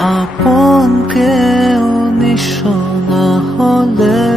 আপন কেউ নিঃস্ব না হলে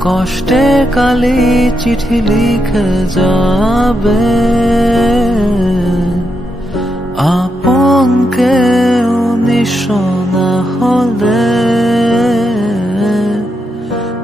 কষ্টে কালি চিঠি লিখে যাবে। আপন কেউ নিঃস্ব না হলে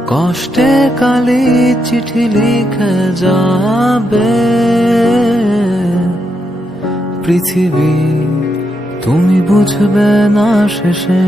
কষ্টে কালি চিঠি লিখে যাবে। পৃথিবী তুমি বুঝবে না শেষে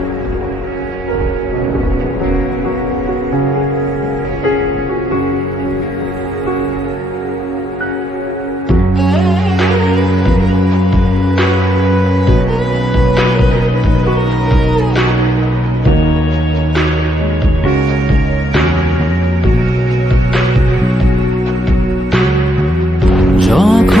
যখন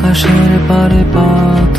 আকাশের পারে জলে